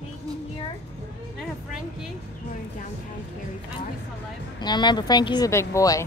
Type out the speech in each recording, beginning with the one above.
Peyton here. I have Frankie We're in downtown Cary and Park. his. Now remember, Frankie's a big boy.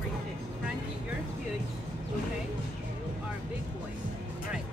Frankie, Frankie, you're huge. Okay? You are a big boy. All right.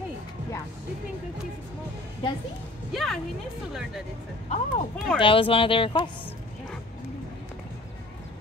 Hey, Yeah. you think that he's small? Does he? Yeah, he needs to learn that it's a Oh. That was one of their requests.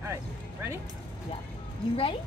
All right. Ready? Yeah. You ready?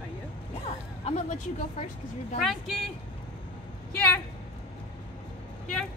Are you? Yeah. I'm gonna let you go first because you're done. Frankie, here. Here.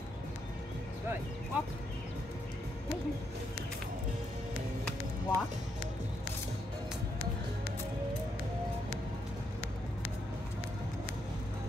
Good. Walk. Walk.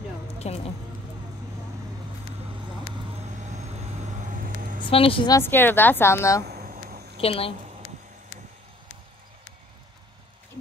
No. Kinley. It's funny, she's not scared of that sound though. Kinley. It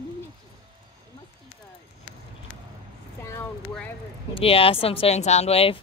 must be the sound wherever. Yeah, some certain sound wave.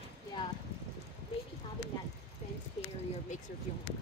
Спасибо.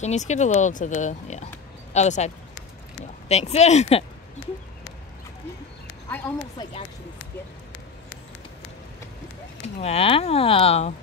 Can you scoot a little to the yeah other side? Yeah, thanks. I almost like actually skipped. wow,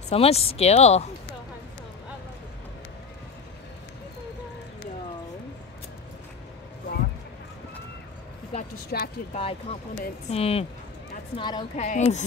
so much skill. So handsome. I love No. Walk. You got distracted by compliments. Mm. That's not okay. Want to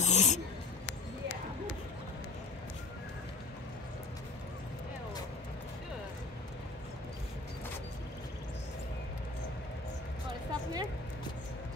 stop there?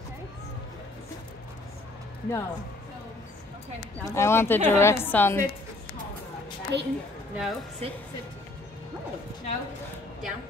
Okay. No. I want the direct sun. Peyton. No. Sit. Sit. No. No. Down.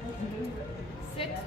Sit.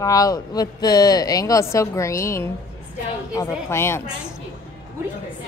Down. Wow, with the angle, it's so green. Stay. All Is the it? plants. Frankie. What do you think?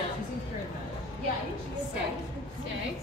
Yeah. Stay. Stay.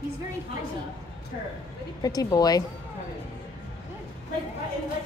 He's very pretty. Pretty boy. like that's I like,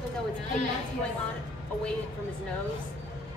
even though it's pink that's going on away from his nose,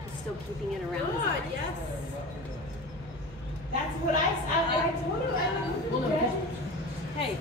he's still keeping it around his eyes. yes. That's what I, I, I told her. I was like, Hey,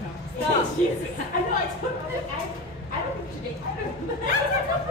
stop. I know, I told her. I, I don't think she did. I don't know.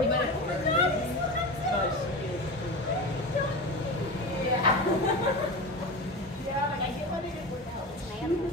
You better. Yeah, like I get why they didn't work out. It's an animal.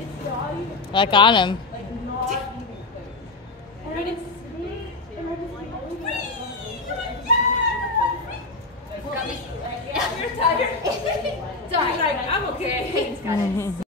It's not even, Like on him. like, not even close. And it's me, and I'm just like, oh, yeah. You're tired. Sorry. Like, I'm okay. Peyton's got it.